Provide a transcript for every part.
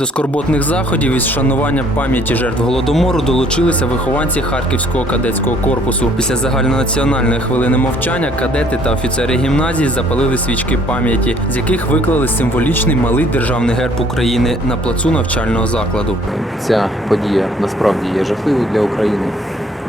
До скорботних заходів із вшанування пам'яті жертв голодомору долучилися вихованці Харківського кадетського корпусу. Після загальнонаціональної хвилини мовчання кадети та офіцери гімназії запалили свічки пам'яті, з яких виклали символічний малий державний герб України на плацу навчального закладу. Ця подія насправді є жахливою для України.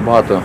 Багато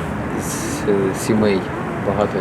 е, сімей, багато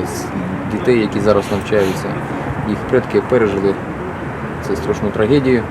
дітей, які зараз навчаються, їх предки пережили цю страшну трагедію.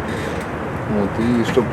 От, і щоб,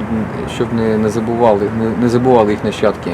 щоб не, не, забували, не, не забували їх нащадки,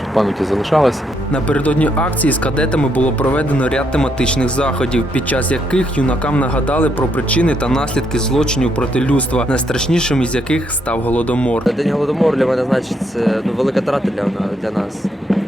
щоб пам'яті залишалось. Напередодні акції з кадетами було проведено ряд тематичних заходів, під час яких юнакам нагадали про причини та наслідки злочинів проти людства, найстрашнішим із яких став голодомор. День голодомору для мене значить це ну, велика трата для, для нас.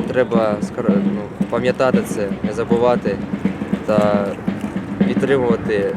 Треба ну, пам'ятати це, не забувати та підтримувати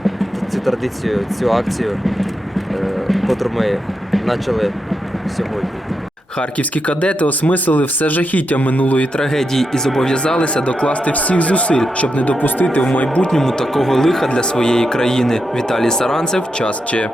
цю традицію, цю акцію, котру ми почали сьогодні. Харківські кадети осмислили все жахіття минулої трагедії і зобов'язалися докласти всіх зусиль, щоб не допустити в майбутньому такого лиха для своєї країни. Віталій Саранцев, час Че.